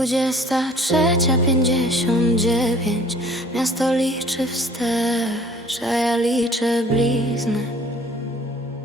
Dwudziesta trzecia pięćdziesiąt dziewięć. Miasto liczy wstecz, a ja liczę blizny.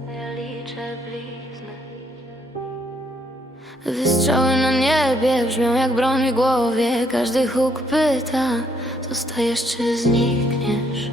Ja liczę blizny Wystrzały na niebie brzmią jak broń w głowie. Każdy huk pyta, zostajesz czy znikniesz?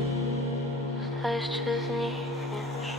Zostajesz czy znikniesz?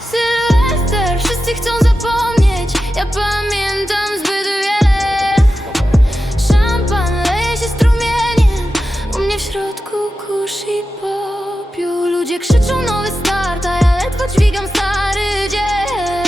Sylwester, wszyscy chcą zapomnieć. Ja pamiętam Ludzie krzyczą nowy start, a ja ledwo dźwigam stary dzień.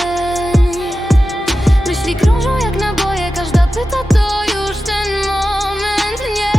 Myśli krążą jak naboje, każda pyta to już ten moment Nie,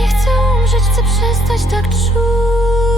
nie chcę umrzeć, chcę przestać tak czuć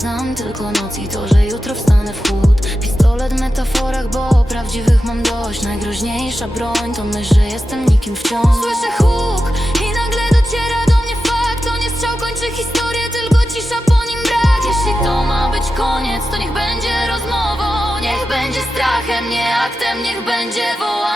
znam tylko noc i to, że jutro wstanę w chłód. Pistolet w metaforach, bo prawdziwych mam dość. Najgroźniejsza broń to myśl, że jestem nikim wciąż Słyszę huk i nagle dociera do mnie fakt. To nie strzał kończy historię, tylko cisza po nim brak. Jeśli to ma być koniec, to niech będzie rozmową. Niech będzie strachem, nie aktem, niech będzie wołaniem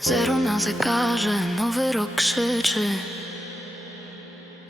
Zero na zegarze, nowy rok krzyczy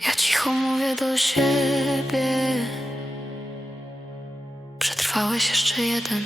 ja cicho mówię do siebie. Przetrwałeś jeszcze jeden